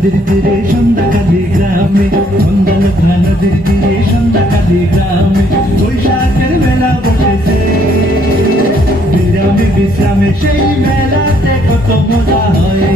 নদীর তীরে সন্ধ্যাকালী গ্রামে মন্দালখা নদীর তীরে সন্ধ্যাকালী গ্রামে, বৈশাখের মেলা বসেছে। বিরামে বিশ্রামে সেই মেলাতে কত মজা হয়।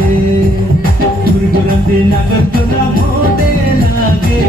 ঘুরঘুরাতে নাগর তোলা মোদে লাগে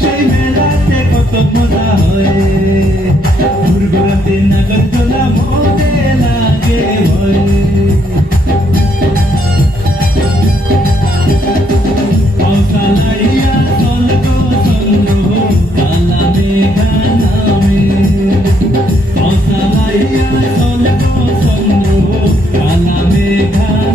সেই মেলাতে কত মজা হয়।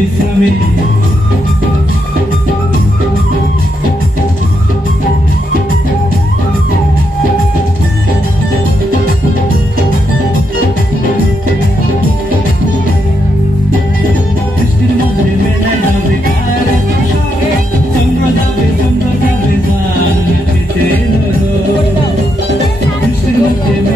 বিশ্রামে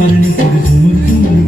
উপর নিচুর ঝুমুর ঝুমুর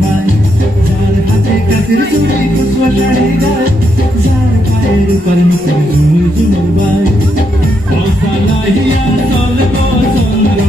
যার হাতে কাছে চুড়ি কুসুমা শাড়ি গায় যার পায়ের পরণি ঝুমুর ঝুমুর গায় কৌশলাইয়া চলবো চন্দ্র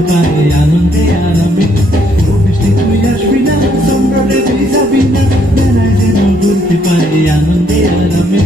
ঘুরতে পারে আনন্দে আরামে। বৃষ্টি তুমি আসবি না সুন্দরে ভিজাবি না। মেলায় যেন ঘুরতে পারে আনন্দে আরামে।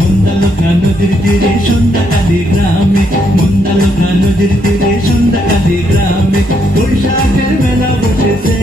মন্দালখা নদীর তীরে, সন্ধ্যাকালী গ্রামে। মন্দালখা নদীর তীরে, সন্ধ্যাকালী গ্রামে। বৈশাখের মেলা বসেছে।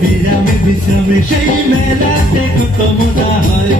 বিরামে বিশ্রামে সেই মেলাতে কত মজা হয়।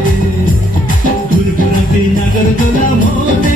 ঘুরঘুরাতে নাগর দোলা মনে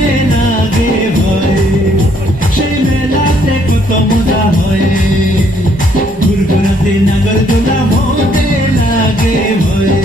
ঘুরঘুরাতে নাগর দোলা মনে লাগে ভয়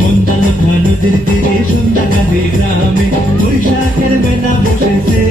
মন্দালখা নদীর তীরে সন্ধ্যাকালী গ্রামে বৈশাখের বেলা বসেছে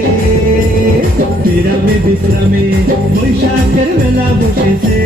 বিরামে বিশ্রামে বৈশাখের মেলা বসেছে